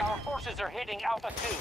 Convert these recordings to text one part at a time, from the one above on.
Our forces are hitting Alpha 2.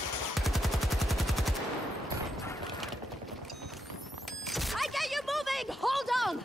I get you moving! Hold on!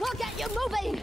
We'll get you moving!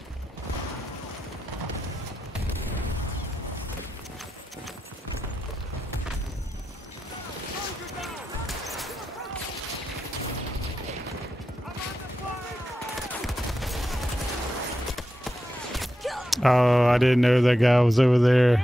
Oh, I didn't know that guy was over there.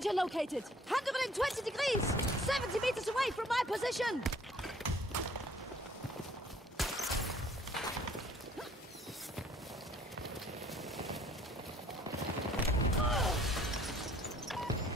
Danger located! 120 degrees! 70 meters away from my position!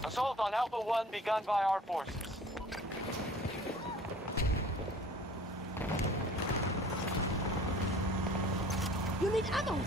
Assault on Alpha 1 begun by our forces. You need ammo!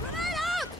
Grenade out!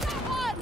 Got one!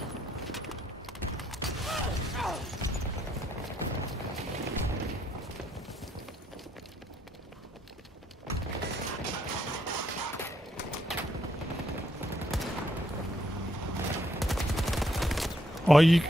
Oh, you.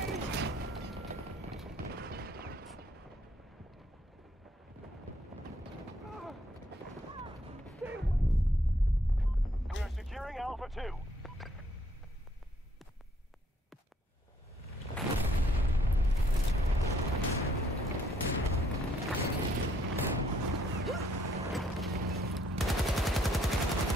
We are securing Alpha 2.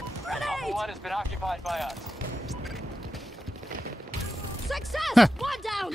Alpha Grenade! 1 has been occupied by us. Success! one down!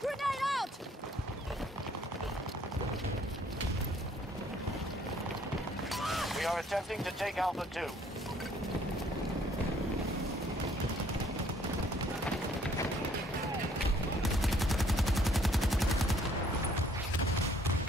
Grenade out! We are attempting to take Alpha 2.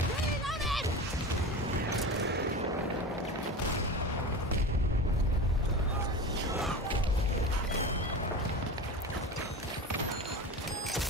Reloading!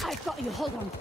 I've got you, hold on.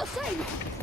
outside!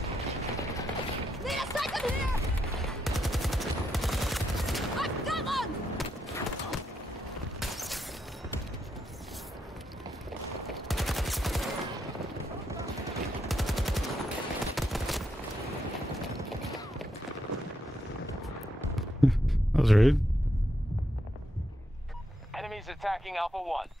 Alpha 1.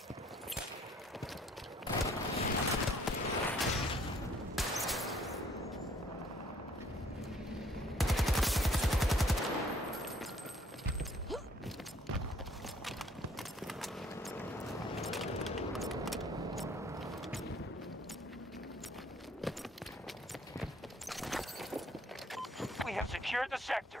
the sector.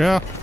Yeah.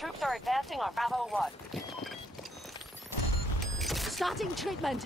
Troops are advancing on Bravo 1. Starting treatment.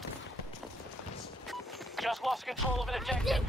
Just lost control of an objective.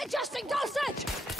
Adjusting dosage!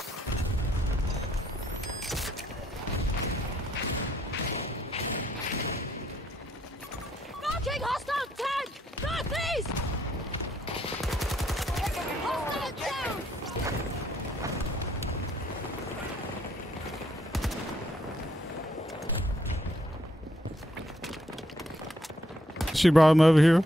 She brought him over here.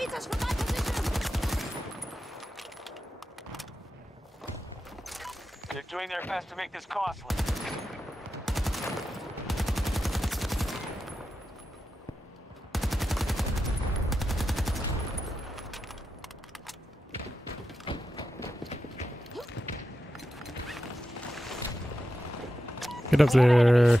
Get up there.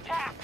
attack!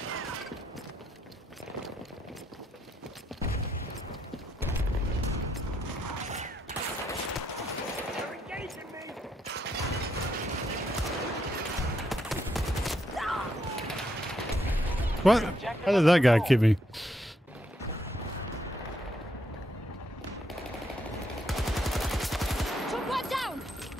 What? How did that guy kid me?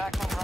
back from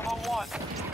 Bravo 1.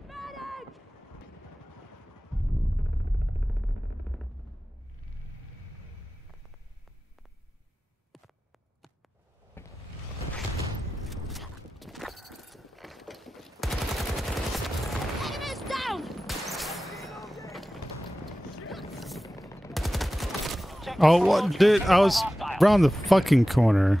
Oh, what? Dude, I was around the fucking corner.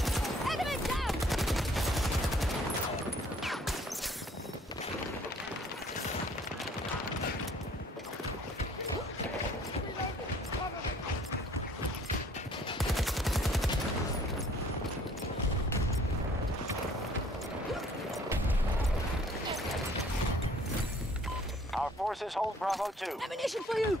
Forces hold Bravo 2. Ammunition for you!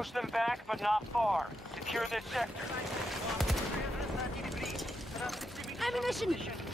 Push them back, but not far. Secure this sector. Ammunition!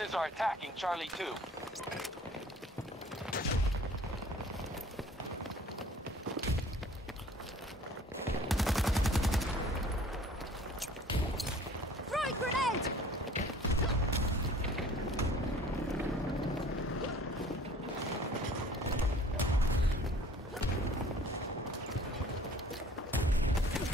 Forces are attacking Charlie 2.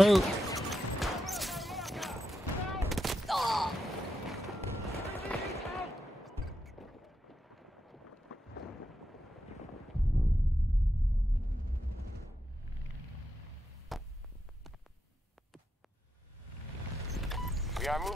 Oh.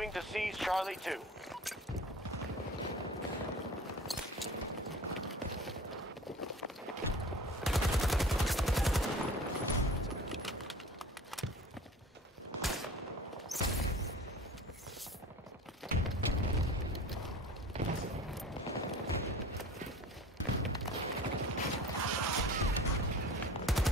Moving to seize Charlie 2.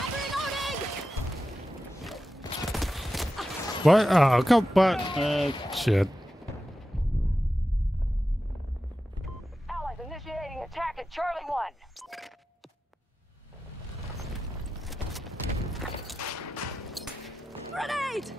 I'm reloading! What? Oh, come what? Uh, shit. Allies initiating attack at Charlie 1. Grenade!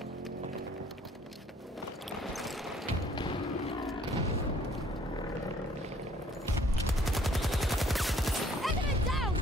Enemy down!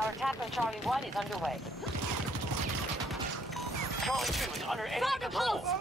Our attack on Charlie 1 is underway. Charlie 2 is under enemy control.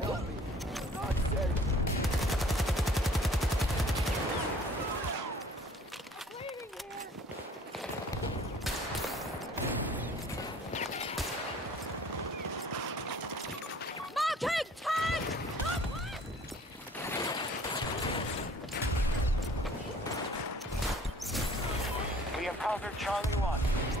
Have conquered Charlie 1.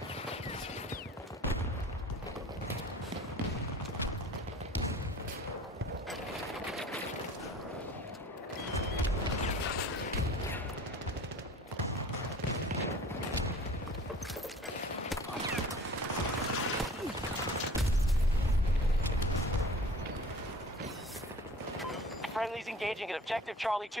Engaging at objective Charlie 2.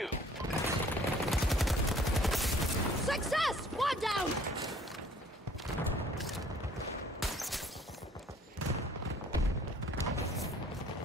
Success! One down!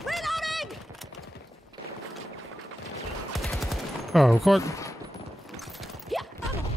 Reloading! Oh, what? Yeah, ammo!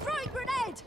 Throwing grenade!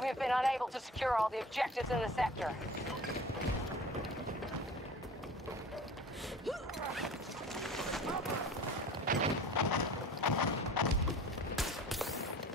We have been unable to secure all the objectives in the sector.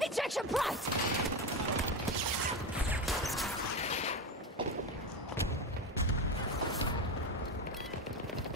Ejection price!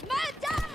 Man down!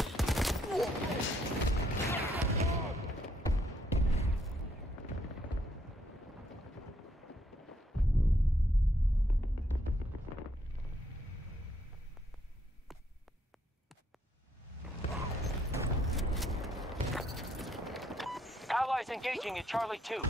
Engaging at Charlie 2.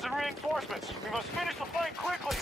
Throwing grenade! Reinforcements. We must finish the fight quickly.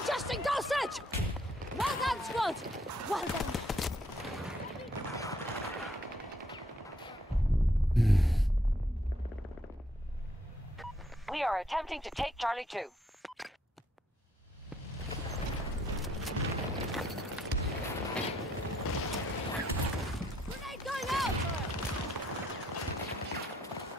Adjusting dosage! Well done, squad! Well done! We are attempting to take Charlie 2.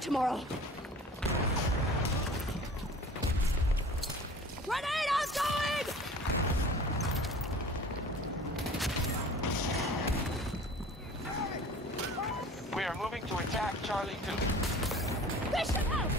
Tomorrow. Grenade ongoing! We are moving to attack Charlie 2. Bishop House!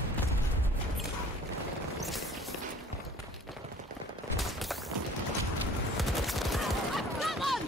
I've got one!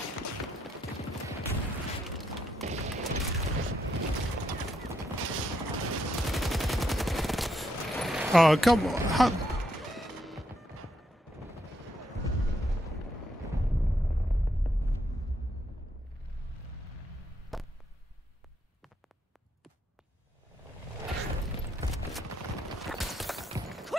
Oh, come on. How,